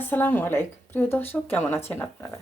আসসালামু আলাইকুম। প্রিয় দর্শক, কেমন আছেন আপনারা?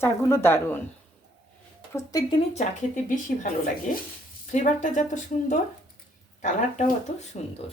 চাগুলো দারুণ। প্রত্যেক দিনই চা খেতে বেশি ভালো লাগে। ফ্লেভারটা যত সুন্দর, কালারটাও অত সুন্দর।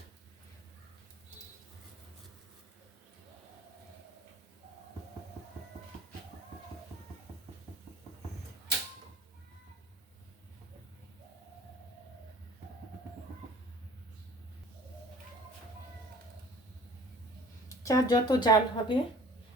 চা যত জাল হবে,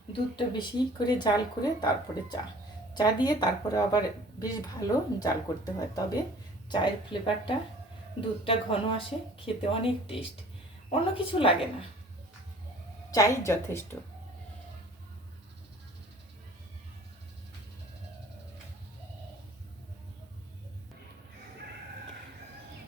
দুধটা বেশি করে জাল করে তারপরে চা। চা দিয়ে তারপরে আবার বেশ ভালো জাল করতে হয়। তবে চায়ের ফ্লেভারটা দুধটা ঘন আসে, খেতে অনেক টেস্ট অন্য কিছু লাগে না। চাই যথেষ্ট।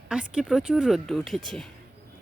আজকে প্রচুর রোদ্র উঠেছে।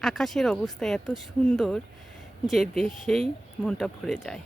আকাশের অবস্থা এত সুন্দর যে দেখেই মনটা ভরে যায়।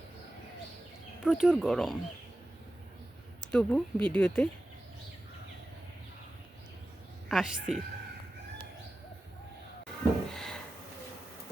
প্রচুর গরম। তবু ভিডিওতে আসছি।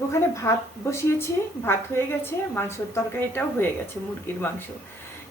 ওখানে ভাত বসিয়েছি, ভাত হয়ে গেছে, মাংসর তরকারিটাও হয়ে গেছে, মুরগির মাংস।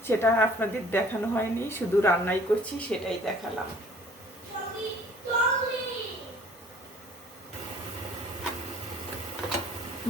সেটা আপনাদের দেখানো হয়নি, শুধু রান্নাই করছি, সেটাই দেখালাম।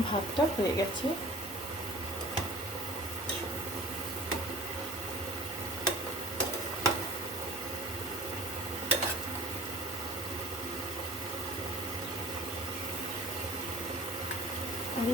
ভাতটা হয়ে গেছে।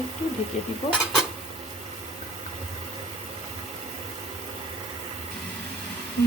একটু ঢেকে দিব।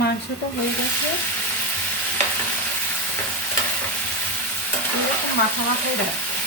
মাংসটা হয়ে গেছে। মাথা মাথায় রাখ।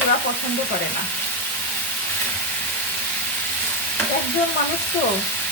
ওরা পছন্দ করে না। একজন মানুষ তো,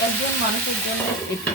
একজন মানুষের জন্য এটি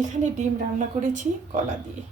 এখানে ডিম রান্না করেছি কলা দিয়ে।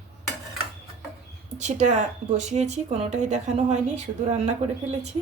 সেটা বসিয়েছি, কোনোটাই দেখানো হয়নি, শুধু রান্না করে ফেলেছি।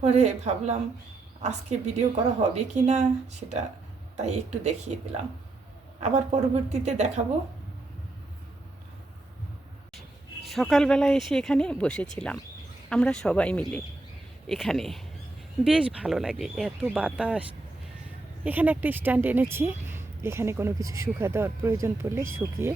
পরে ভাবলাম আজকে ভিডিও করা হবে কি না সেটা তাই একটু দেখিয়ে দিলাম। আবার পরবর্তীতে দেখাবো। সকালবেলা এসে এখানে বসেছিলাম। আমরা সবাই মিলে এখানে। বেশ ভালো লাগে, এত বাতাস। এখানে একটা স্ট্যান্ড এনেছি। এখানে কোনো কিছু শুকা দেওয়ার প্রয়োজন পড়লে শুকিয়ে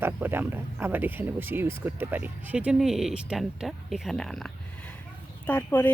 তারপরে আমরা আবার এখানে বসে ইউজ করতে পারি। সেই জন্য এই স্ট্যান্ডটা এখানে আনা। তারপরে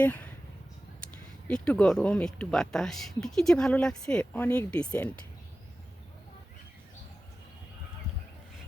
একটু গরম, একটু বাতাস। বিকি যে ভালো লাগছে, অনেক ডিসেন্ট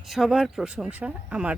সবার প্রশংসা আমার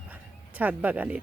ছাদ বাগানের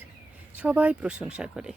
সবাই প্রশংসা করে।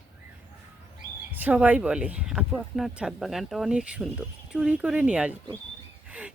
সবাই বলে, আপু, আপনার ছাদ বাগানটা অনেক সুন্দর, চুরি করে নিয়ে আসব।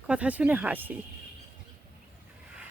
কথা শুনে হাসি।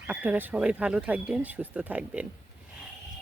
আপনারা সবাই ভালো থাকবেন, সুস্থ থাকবেন।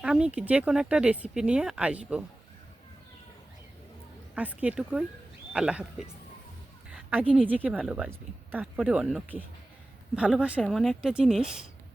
আমি যে কোনো একটা রেসিপি নিয়ে আসব। আজকে এটুকুই। আল্লাহ হাফিজ। আগে নিজেকে ভালোবাসবি, তারপরে অন্যকে। ভালোবাসা এমন একটা জিনিস,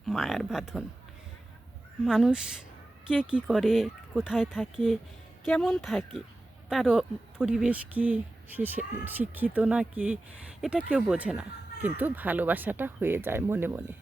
মায়ার বাঁধন। মানুষ কে কি করে, কোথায় থাকে, কেমন থাকে, তারও পরিবেশ কি, সে শিক্ষিত না কি, এটা কেউ বোঝে না। কিন্তু ভালোবাসাটা হয়ে যায় মনে মনে।